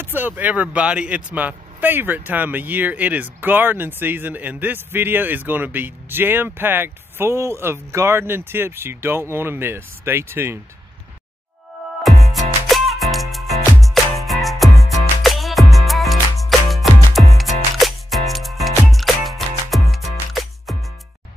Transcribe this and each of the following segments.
What's up everybody? It's my favorite time of year. It is gardening season and this video is going to be jam-packed full of gardening tips you don't want to miss. Stay tuned.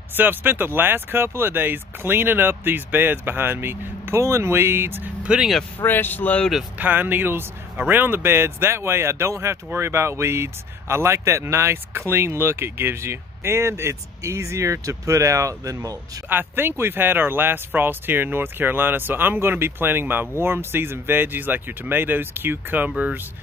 So I've spent the last couple of days cleaning up these beds behind me, pulling weeds, putting a fresh load of pine needles around the beds. That way I don't have to worry about weeds. I like that nice clean look it gives you. And it's easier to put out than mulch. I think we've had our last frost here in North Carolina, so I'm gonna be planting my warm season veggies like your tomatoes, cucumbers,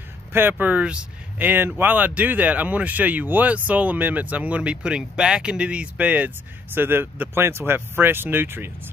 peppers, and while I do that, I'm gonna show you what soil amendments I'm gonna be putting back into these beds so that the plants will have fresh nutrients.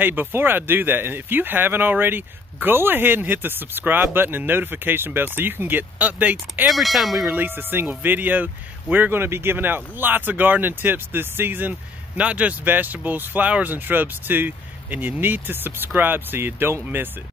Hey, before I do that, and if you haven't already, go ahead and hit the subscribe button and notification bell so you can get updates every time we release a single video. We're gonna be giving out lots of gardening tips this season, not just vegetables, flowers and shrubs too, and you need to subscribe so you don't miss it.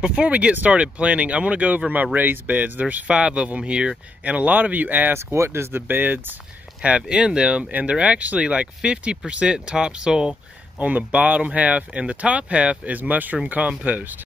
Before we get started planting, I want to go over my raised beds. There's five of them here, and a lot of you ask what does the beds have in them, and they're actually like 50% topsoil on the bottom half, and the top half is mushroom compost.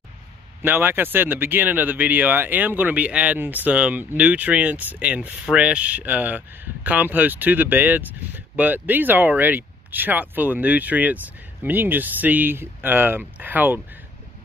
Now, like I said in the beginning of the video, I am going to be adding some nutrients and fresh uh, compost to the beds, but these are already chock full of nutrients. I mean, you can just see um, how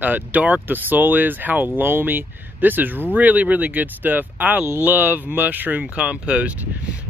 uh, dark the soil is, how loamy. This is really, really good stuff. I love mushroom compost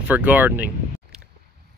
for gardening.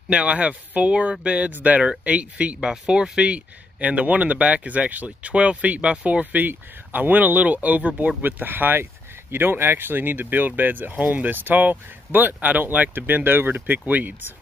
Now I have four beds that are eight feet by four feet and the one in the back is actually 12 feet by four feet. I went a little overboard with the height. You don't actually need to build beds at home this tall, but I don't like to bend over to pick weeds.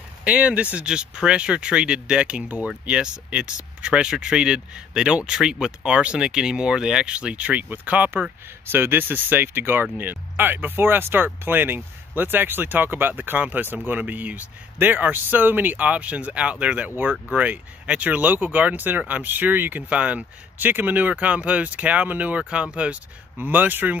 And this is just pressure treated decking board. Yes, it's pressure treated. They don't treat with arsenic anymore. They actually treat with copper. So this is safe to garden in. All right, before I start planting, let's actually talk about the compost I'm going to be using. There are so many options out there that work great. At your local garden center, I'm sure you can find chicken manure compost, cow manure compost, mushroom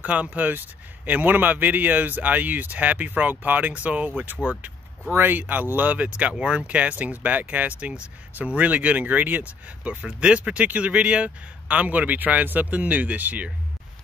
compost. In one of my videos, I used Happy Frog potting soil, which worked great. I love it. It's got worm castings, bat castings, some really good ingredients. But for this particular video, I'm going to be trying something new this year.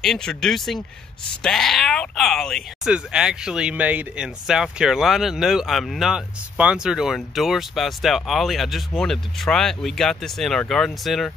Introducing Stout Ollie. This is actually made in South Carolina. No, I'm not sponsored or endorsed by Stout Ollie. I just wanted to try it. We got this in our garden center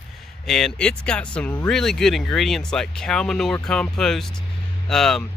and it's got some really good ingredients like cow manure compost, um,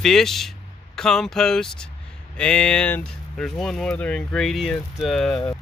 fish compost, and there's one other ingredient, uh,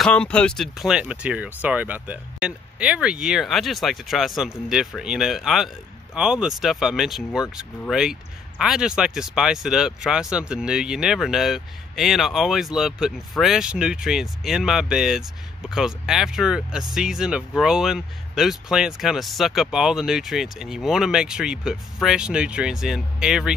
composted plant material. Sorry about that. And every year, I just like to try something different. You know, I all the stuff I mentioned works great. I just like to spice it up, try something new. You never know. And I always love putting fresh nutrients in my beds because after a season of growing, those plants kind of suck up all the nutrients and you want to make sure you put fresh nutrients in every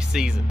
season.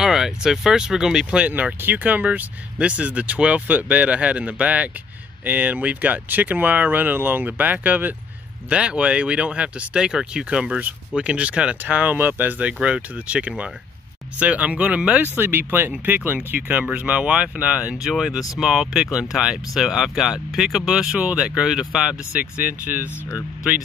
All right, so first we're gonna be planting our cucumbers. This is the 12 foot bed I had in the back and we've got chicken wire running along the back of it. That way we don't have to stake our cucumbers. We can just kind of tie them up as they grow to the chicken wire. So I'm gonna mostly be planting pickling cucumbers. My wife and I enjoy the small pickling type. So I've got pick a bushel that grow to five to six inches or three to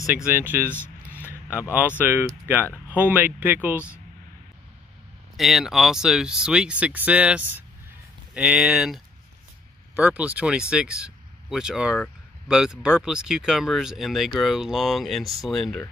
six inches. I've also got homemade pickles and also Sweet Success and Burpless 26, which are both burpless cucumbers and they grow long and slender.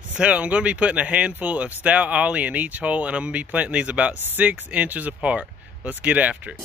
So I'm going to be putting a handful of Stout Ollie in each hole and I'm going to be planting these about six inches apart. Let's get after it.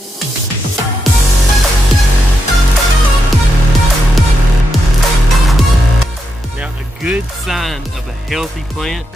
Now a good sign of a healthy plant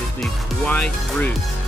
is these white roots.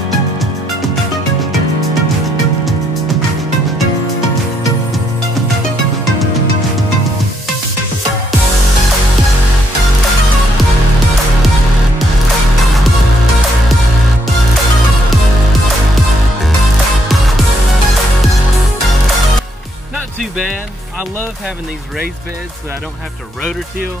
I love having these raised beds so I don't have to rototill.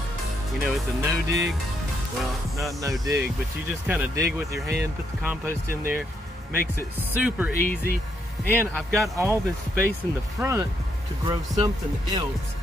You know, it's a no dig. Well, not no dig, but you just kind of dig with your hand, put the compost in there. Makes it super easy. And I've got all this space in the front to grow something else,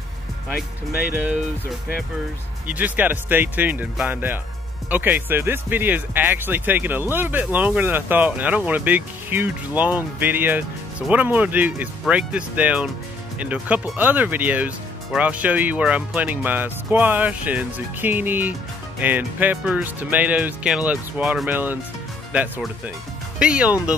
like tomatoes or peppers. You just gotta stay tuned and find out. Okay, so this video is actually taking a little bit longer than I thought, and I don't want a big, huge, long video. So what I'm gonna do is break this down into a couple other videos where I'll show you where I'm planting my squash and zucchini and peppers, tomatoes, cantaloupes, watermelons, that sort of thing. Be on the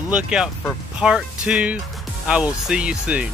lookout for part two. I will see you soon.